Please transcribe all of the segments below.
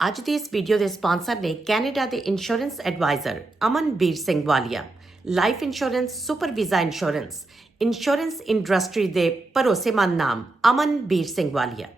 ਅੱਜ ਦੀ ਇਸ ਵੀਡੀਓ ਦੇ ਸਪਾਂਸਰ ਨੇ ਕੈਨੇਡਾ ਦੇ insurance advisor Amanbir Singh Walia, life insurance, super visa insurance insurance industry ਦੇ ਭਰੋਸੇਮੰਦ ਨਾਮ Amanbir Singh Walia.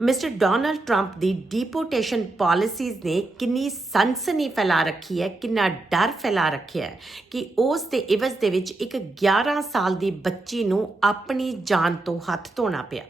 Mister Donald Trump ਦੀ ਡਿਪੋਰਟੇਸ਼ਨ ਪਾਲਿਸੀਜ਼ ਨੇ ਕਿੰਨੀ ਸਨਸਨੀ ਫੈਲਾ ਰੱਖੀ ਹੈ, ਕਿੰਨਾ ਡਰ ਫੈਲਾ ਰੱਖਿਆ ਹੈ ਕਿ ਉਸ ਦੇ ਇਵਜ਼ ਦੇ ਵਿੱਚ ਇੱਕ 11 ਸਾਲ ਦੀ ਬੱਚੀ ਨੂੰ ਆਪਣੀ ਜਾਨ ਤੋਂ ਹੱਥ ਧੋਣਾ ਪਿਆ।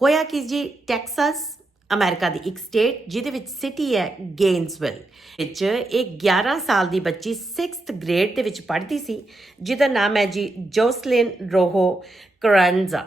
ਹੋਇਆ ਕਿ ਜੀ? ਟੈਕਸਸ ਅਮਰੀਕਾ ਦੀ ਇੱਕ ਸਟੇਟ, ਜਿਹਦੇ ਵਿੱਚ ਸਿਟੀ ਹੈ ਗੇਨਸਵਿਲ, ਵਿੱਚ ਇੱਕ 11 ਸਾਲ ਦੀ ਬੱਚੀ 6th ਗ੍ਰੇਡ ਦੇ ਵਿੱਚ ਪੜ੍ਹਦੀ ਸੀ, ਜਿਹਦਾ ਨਾਮ ਹੈ ਜੀ ਜੋਸਲਿਨ ਰੋਹੋ ਕਰੰਜ਼ਾ।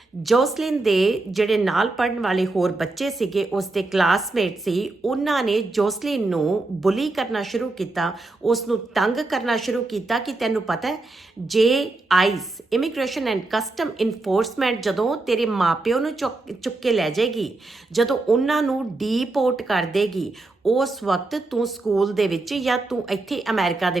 ਜੋਸਲਿਨ ਦੇ ਜਿਹੜੇ ਨਾਲ ਪੜਨ ਵਾਲੇ ਹੋਰ ਬੱਚੇ ਸੀਗੇ, ਉਸ ਦੇ ਕਲਾਸਮੇਟ ਸੀ, ਉਹਨਾਂ ਨੇ ਜੋਸਲਿਨ ਨੂੰ ਬੁਲੀ ਕਰਨਾ ਸ਼ੁਰੂ ਕੀਤਾ, ਉਸ ਨੂੰ ਤੰਗ ਕਰਨਾ ਸ਼ੁਰੂ ਕੀਤਾ ਕਿ ਤੈਨੂੰ ਪਤਾ ਹੈ, ਜੇ ICE immigration and customs enforcement ਜਦੋਂ ਤੇਰੇ ਮਾਪਿਓ ਨੂੰ ਚੁੱਕ ਚੁੱਕ ਕੇ ਲੈ ਜਾਏਗੀ, ਜਦੋਂ ਉਹਨਾਂ ਨੂੰ ਡੀਪੋਰਟ ਕਰ ਦੇਗੀ, ਉਸ ਵਕਤ ਤੂੰ ਸਕੂਲ ਦੇ ਵਿੱਚ ਜਾਂ ਤੂੰ ਇੱਥੇ ਅਮਰੀਕਾ ਦੇ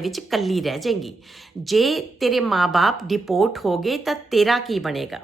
ਵਿੱਚ ਕੱਲੀ ਰਹਿ ਜਾਏਂਗੀ। ਜੇ ਤੇਰੇ ਮਾਪੇ ਡਿਪੋਰਟ ਹੋ ਗਏ ਤਾਂ ਤੇਰਾ ਕੀ ਬਣੇਗਾ?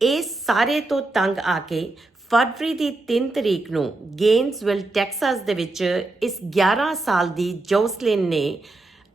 ਇਹ ਸਾਰੇ ਤੋਂ ਤੰਗ ਆ ਕੇ ਫਰਵਰੀ ਦੀ 3 ਤਰੀਕ ਨੂੰ ਗੇਨਸਵਿਲ, ਟੈਕਸਾਸ ਦੇ ਵਿੱਚ ਇਸ 11 ਸਾਲ ਦੀ ਜੋਸਲਿਨ ਨੇ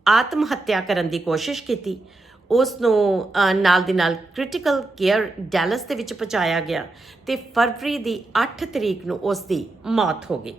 ਆਤਮ ਹੱਤਿਆ ਕਰਨ ਦੀ ਕੋਸ਼ਿਸ਼ ਕੀਤੀ। ਉਸ ਨੂੰ ਨਾਲ ਦੀ ਨਾਲ ਕ੍ਰਿਟੀਕਲ ਕੇਅਰ ਡੈਲਸ ਦੇ ਵਿੱਚ ਪਹੁੰਚਾਇਆ ਗਿਆ ਤੇ ਫਰਵਰੀ ਦੀ 8 ਤਰੀਕ ਨੂੰ ਉਸ ਦੀ ਮੌਤ ਹੋ ਗਈ।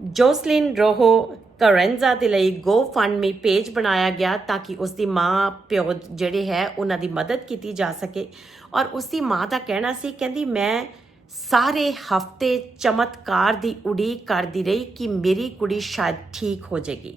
ਜੋਸਲਿਨ ਰੋਹੋ ਕਰੈਂਜ਼ਾ ਦੇ ਲਈ ਗੋ ਫੰਡ ਪੇਜ ਬਣਾਇਆ ਗਿਆ ਤਾਂ ਕਿ ਉਸ ਦੀ ਮਾਂ ਪਿਓ ਜਿਹੜੇ ਹੈ ਉਹਨਾਂ ਦੀ ਮਦਦ ਕੀਤੀ ਜਾ ਸਕੇ। ਔਰ ਉਸ ਦੀ ਮਾਂ ਦਾ ਕਹਿਣਾ ਸੀ ਕਹਿੰਦੀ ਮੈਂ ਸਾਰੇ ਹਫ਼ਤੇ ਚਮਤਕਾਰ ਦੀ ਉਡੀਕ ਕਰਦੀ ਰਹੀ ਕਿ ਮੇਰੀ ਕੁੜੀ ਸ਼ਾਇਦ ਠੀਕ ਹੋ ਜਾਏਗੀ।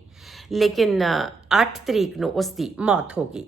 ਲੇਕਿਨ ਅ, 8 ਤਰੀਕ ਨੂੰ ਉਸ ਦੀ ਮੌਤ ਹੋ ਗਈ।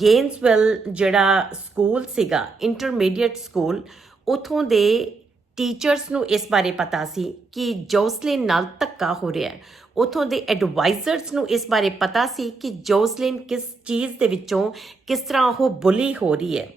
ਗੇਨਸਵੈਲ ਜਿਹੜਾ ਸਕੂਲ ਸੀਗਾ ਇੰਟਰਮੀਡੀਏਟ ਸਕੂਲ ਉਥੋਂ ਦੇ ਟੀਚਰਸ ਨੂੰ ਇਸ ਬਾਰੇ ਪਤਾ ਸੀ ਕਿ ਜੋਸਲਿਨ ਨਾਲ ਧੱਕਾ ਹੋ ਰਿਹਾ ਹੈ। ਉਥੋਂ ਦੇ ਐਡਵਾਈਜ਼ਰਸ ਨੂੰ ਇਸ ਬਾਰੇ ਪਤਾ ਸੀ ਕਿ ਜੋਸਲਿਨ ਕਿਸ ਚੀਜ਼ ਦੇ ਵਿੱਚੋਂ ਕਿਸ ਤਰ੍ਹਾਂ ਉਹ ਬੁਲੀ ਹੋ ਰਹੀ ਹੈ।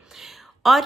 ਔਰ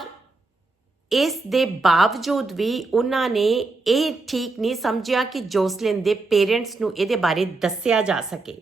ਇਸ ਦੇ ਬਾਵਜੂਦ ਵੀ ਉਹਨਾਂ ਨੇ ਇਹ ਠੀਕ ਨਹੀਂ ਸਮਝਿਆ ਕਿ ਜੋਸਲਿਨ ਦੇ ਪੇਰੈਂਟਸ ਨੂੰ ਇਹਦੇ ਬਾਰੇ ਦੱਸਿਆ ਜਾ ਸਕੇ।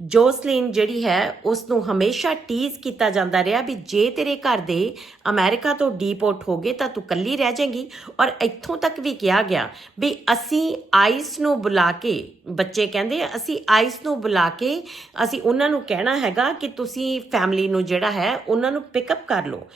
ਜੋਸਲਿਨ ਜਿਹੜੀ ਹੈ ਉਸ ਨੂੰ ਹਮੇਸ਼ਾ ਟੀਜ਼ ਕੀਤਾ ਜਾਂਦਾ ਰਿਹਾ ਵੀ ਜੇ ਤੇਰੇ ਘਰ ਦੇ ਅਮਰੀਕਾ ਤੋਂ ਡੀਪੋਰਟ ਹੋ ਗਏ ਤਾਂ ਤੂੰ ਕੱਲੀ ਰਹਿ ਜਾਏਂਗੀ। ਔਰ ਇੱਥੋਂ ਤੱਕ ਵੀ ਕਿਹਾ ਗਿਆ ਵੀ ਅਸੀਂ ਆਈਸ ਨੂੰ ਬੁਲਾ ਕੇ, ਬੱਚੇ ਕਹਿੰਦੇ ਅਸੀਂ ਆਈਸ ਨੂੰ ਬੁਲਾ ਕੇ ਅਸੀਂ ਉਹਨਾਂ ਨੂੰ ਕਹਿਣਾ ਹੈਗਾ ਕਿ ਤੁਸੀਂ ਫੈਮਿਲੀ ਨੂੰ ਜਿਹੜਾ ਹੈ, ਉਹਨਾਂ ਨੂੰ ਪਿਕਅਪ ਕਰ ਲਓ।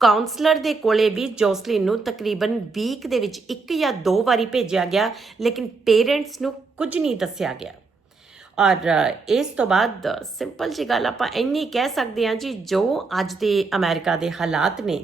ਕਾਉਂਸਲਰ ਦੇ ਕੋਲੇ ਵੀ ਜੋਸਲਿਨ ਨੂੰ ਤਕਰੀਬਨ ਵੀਕ ਦੇ ਵਿੱਚ ਇੱਕ ਜਾਂ ਦੋ ਵਾਰੀ ਭੇਜਿਆ ਗਿਆ, ਲੇਕਿਨ ਪੇਰੈਂਟਸ ਨੂੰ ਕੁਝ ਨਹੀਂ ਦੱਸਿਆ ਗਿਆ। ਔਰ ਇਸ ਤੋਂ ਬਾਅਦ ਸਿੰਪਲ ਜੀ ਗੱਲ ਆਪਾਂ ਇੰਨੀ ਕਹਿ ਸਕਦੇ ਹਾਂ ਜੀ, ਜੋ ਅੱਜ ਦੇ ਅਮਰੀਕਾ ਦੇ ਹਾਲਾਤ ਨੇ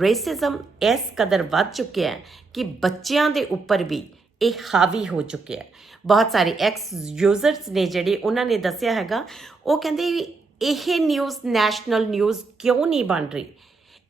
ਰੇਸਿਜ਼ਮ ਇਸ ਕਦਰ ਵੱਧ ਚੁੱਕਿਆ ਹੈ ਕਿ ਬੱਚਿਆਂ ਦੇ ਉੱਪਰ ਵੀ ਇਹ ਹਾਵੀ ਹੋ ਚੁੱਕਿਆ ਹੈ। ਬਹੁਤ ਸਾਰੇ ਐਕਸ ਯੂਜ਼ਰਸ ਨੇ ਜਿਹੜੇ ਉਹਨਾਂ ਨੇ ਦੱਸਿਆ ਹੈਗਾ, ਉਹ ਕਹਿੰਦੇ ਇਹ ਨਿਊਜ਼ ਨੈਸ਼ਨਲ ਨਿਊਜ਼ ਕਿਉਂ ਨਹੀਂ ਬਣ ਰਹੀ?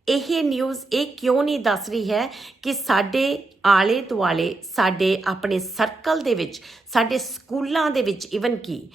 ਇਹ ਨਿਊਜ਼ ਇਹ ਕਿਉਂ ਨਹੀਂ ਦੱਸ ਰਹੀ ਹੈ ਕਿ ਸਾਡੇ ਆਲੇ ਦੁਆਲੇ, ਸਾਡੇ ਆਪਣੇ ਸਰਕਲ ਦੇ ਵਿੱਚ, ਸਾਡੇ ਸਕੂਲਾਂ ਦੇ ਵਿੱਚ ਇਵਨ ਕੀ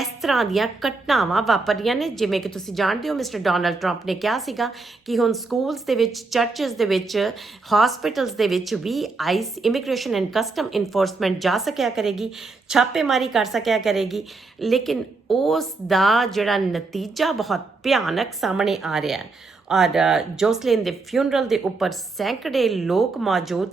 ਇਸ ਤਰ੍ਹਾਂ ਦੀਆਂ ਘਟਨਾਵਾਂ ਵਾਪਰੀਆਂ ਨੇ ਜਿਵੇਂ ਕਿ ਤੁਸੀਂ ਜਾਣਦੇ ਹੋ ਮਿਸਟਰ ਡੋਨਲਡ ਟਰੰਪ ਨੇ ਕਿਹਾ ਸੀਗਾ ਕਿ ਹੁਣ ਸਕੂਲਸ ਦੇ ਵਿੱਚ ਚਰਚਸ ਦੇ ਵਿੱਚ ਹਸਪੀਟਲਸ ਦੇ ਵਿੱਚ ਵੀ ICE immigration and customs enforcement ਜਾ ਸਕਿਆ ਕਰੇਗੀ ਛਾਪੇਮਾਰੀ ਕਰ ਸਕਿਆ ਕਰੇਗੀ। ਲੇਕਿਨ ਉਸ ਦਾ ਜਿਹੜਾ ਨਤੀਜਾ ਬਹੁਤ ਭਿਆਨਕ ਸਾਹਮਣੇ ਆ ਰਿਹਾ ਹੈ। ਔਰ ਅ, ਜੋਸਲਿਨ ਦੇ ਫਿਊਨਰਲ ਦੇ ਉੱਪਰ ਸੈਂਕੜੇ ਲੋਕ ਮੌਜੂਦ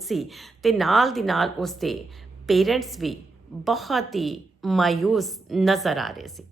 ਸੀ ਤੇ ਨਾਲ ਦੀ ਨਾਲ ਉਸ ਦੇ ਪੇਰੈਂਟਸ ਵੀ ਬਹੁਤ ਹੀ ਮਾਇੂਸ ਨਜ਼ਰ ਆ ਰਹੇ ਸੀ।